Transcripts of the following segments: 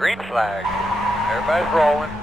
Green flag. Everybody's rolling.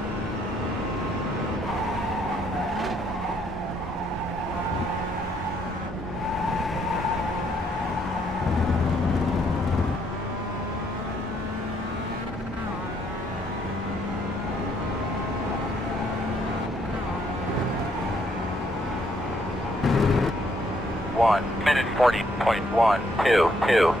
One two two.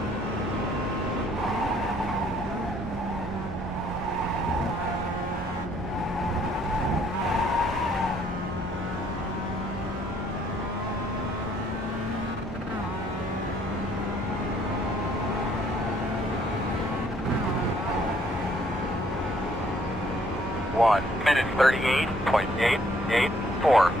Minute 38.884.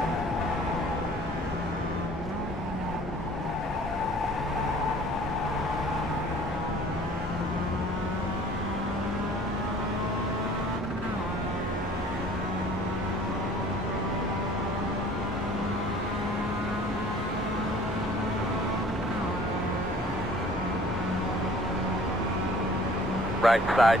Right side.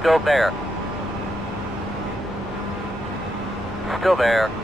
Still there. Still there.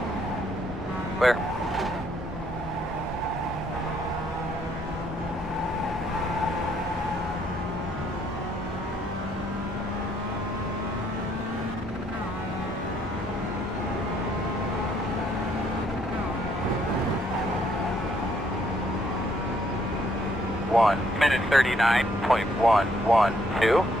1 minute 39.112.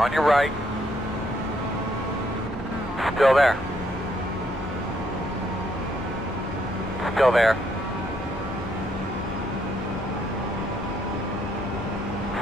On your right. Still there. Still there.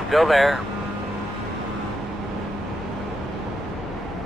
Still there.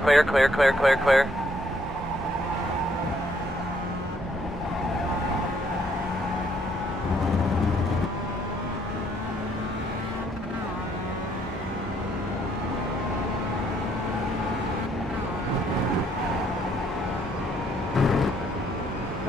Clear, clear, clear, clear, clear.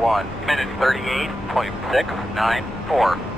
1 minute 38.694.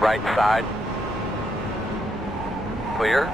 Right side. Clear.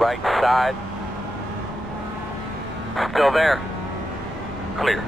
Right side. Still there. Clear.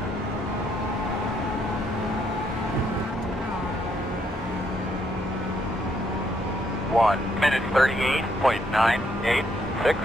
One minute thirty-eight point nine eight six.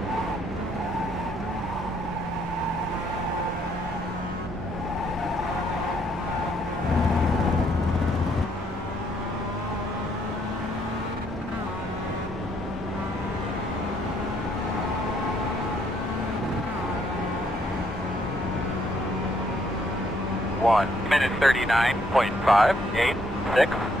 Nine point five eight six.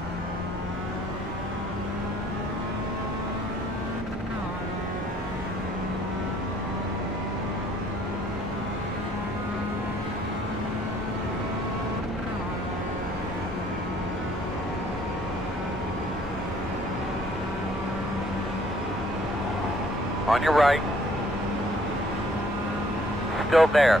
There.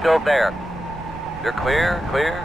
Still there. You're clear, clear.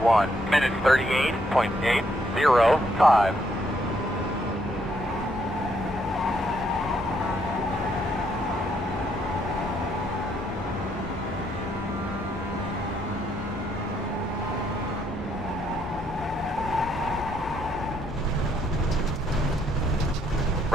1 minute 38.805.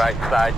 Right side.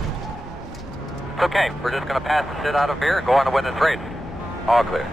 It's okay. We're just going to pass the shit out of here and go on to win this race. All clear.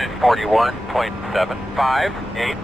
Minute 41.758.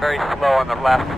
Very slow on the left.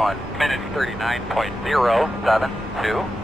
One minute 39.072.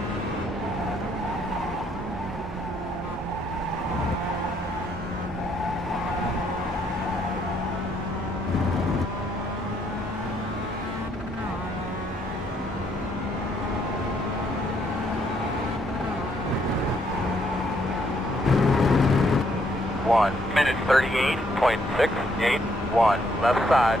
Left side.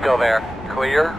Still there. Clear.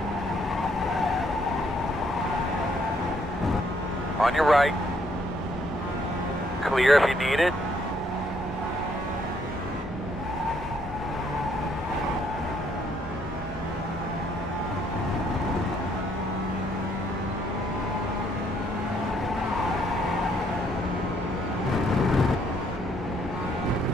On your right. Clear if you need it.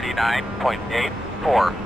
39.84.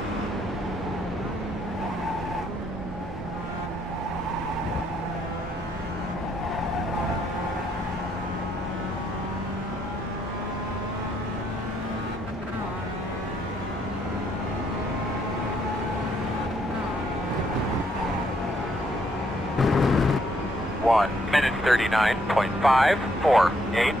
39.548.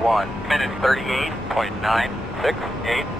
1 minute 38.968.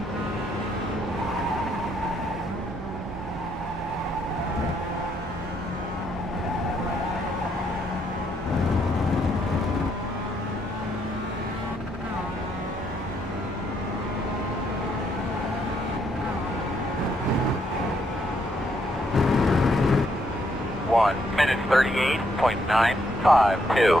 38.952.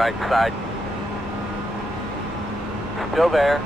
Right side. Still there.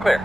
Clear.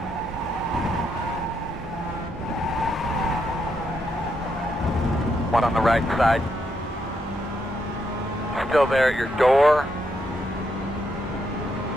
One on the right side. Still there at your door.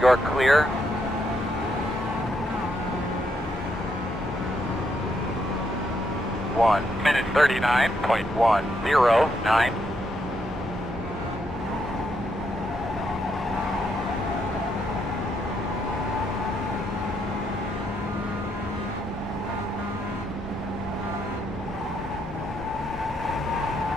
You're clear. One minute thirty-nine point one zero nine.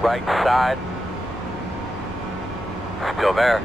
Right side. Still there.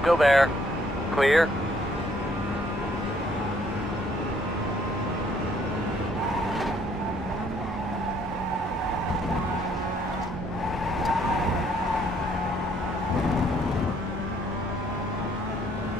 Still there. Clear.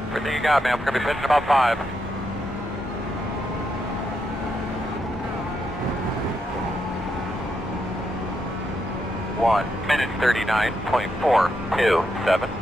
Everything you got, man. We're to be pitching about five. 1 minute 39.427.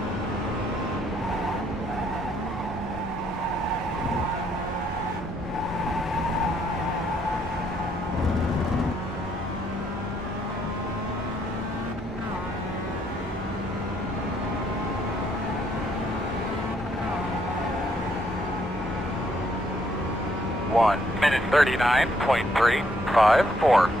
Nine point three five four.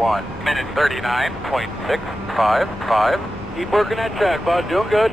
1 minute 39.655. Keep working that track, bud. Doing good.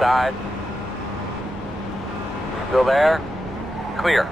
Side. Still there? Clear.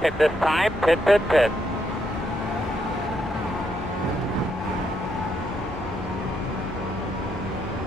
Pit this time. Pit, pit, pit.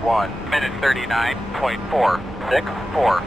One minute thirty-nine point four six four.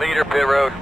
Leader pit road.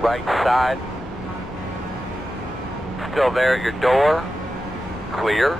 Right side. Still there at your door. Clear.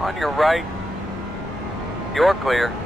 On your right. You're clear.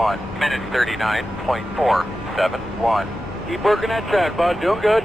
One minute thirty-nine point four seven one. Keep working that track, bud. Doing good.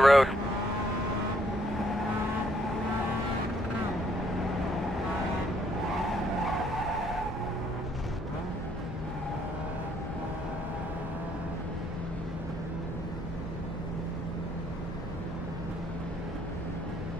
Road.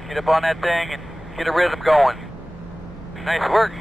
Get up on that thing and get a rhythm going. Nice work.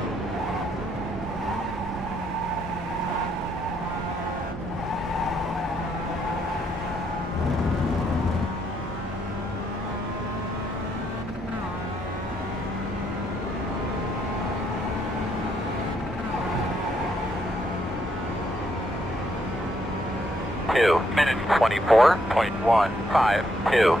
Four point one five two.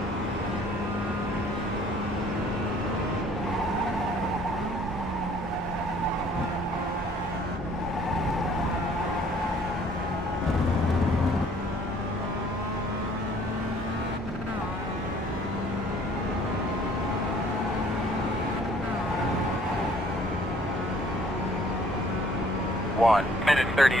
One minute thirty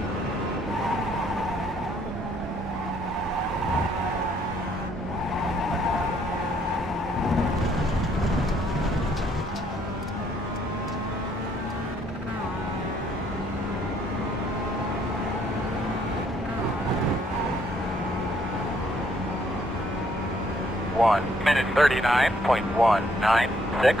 Thirty-nine point one nine six.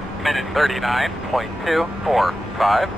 1 minute 39.245.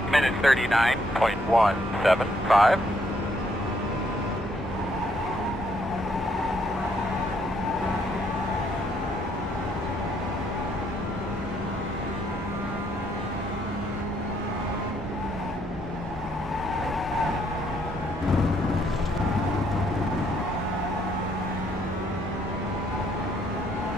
minute 39.175.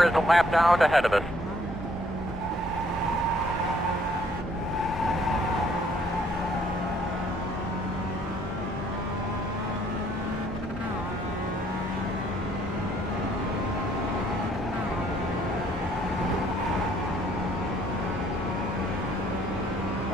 Car is a lap down ahead of us.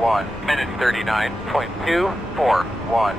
One minute thirty nine point two four one.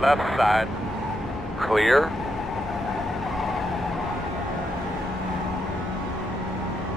Left side. Clear.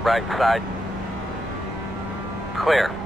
Right side. Clear.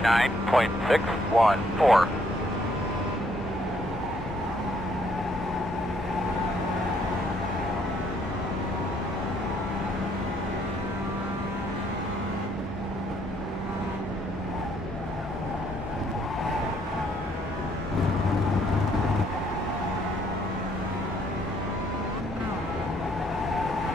39.614.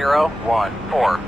zero one four.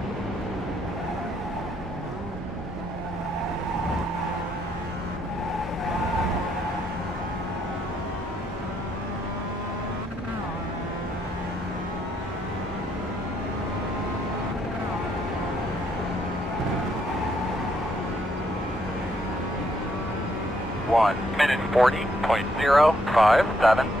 40.057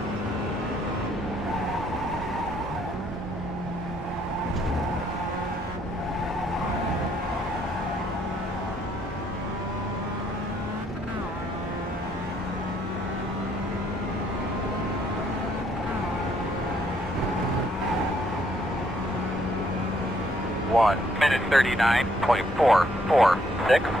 1 minute 39.446.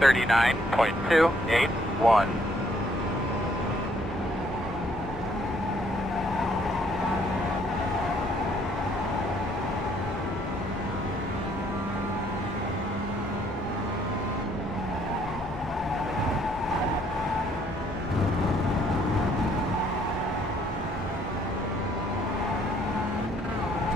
39.281.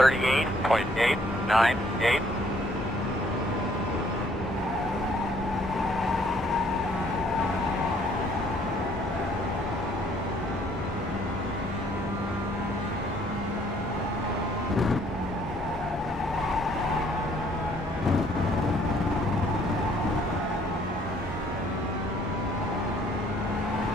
38.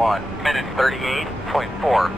1 minute 38.4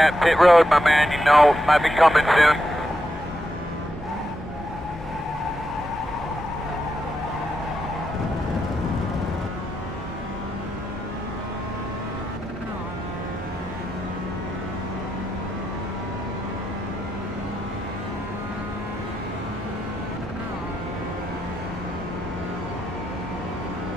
that pit road, my man. You know, might be coming soon.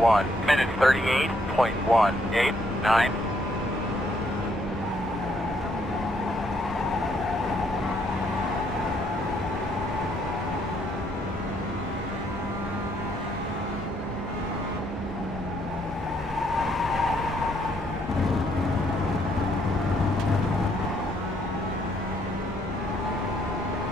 1 minute 38.189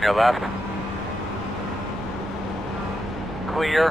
On your left. Clear.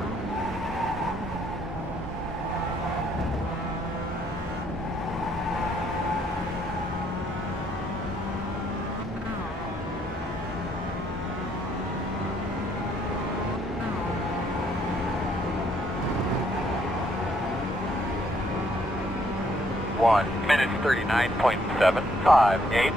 One minute thirty-nine point seven five eight.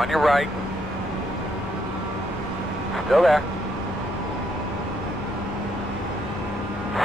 On your right. Still there.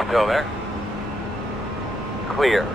Still there. Clear.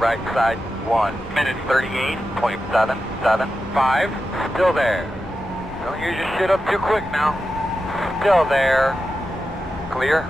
Right side. One minute 38.775. Still there. Don't use your shit up too quick now. Still there. Clear.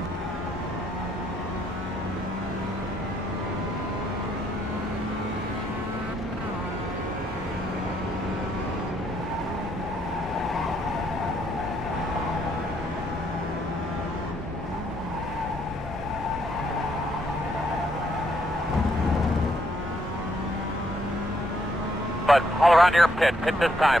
Around your pit. Pit this time.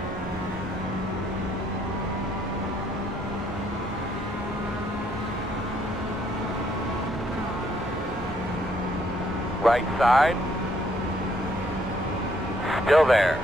Right side. Still there.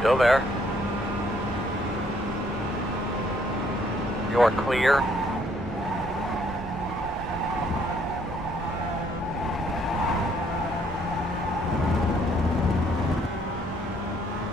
Still there. You're clear.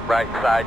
Right side.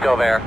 Still there.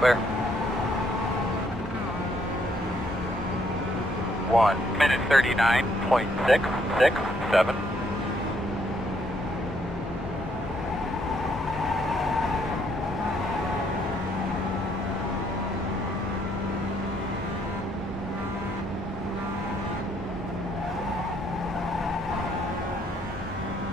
Clear. One minute thirty-nine point six six seven.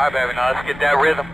Right, baby. Now let's get that rhythm.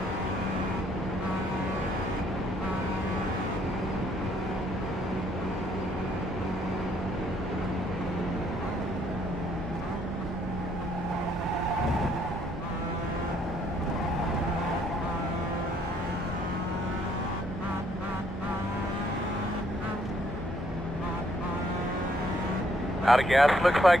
Out of gas, looks like.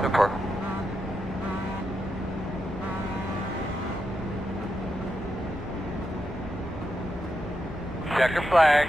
Super. Checker flag.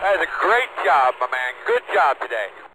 That is a great job, my man. Good job today.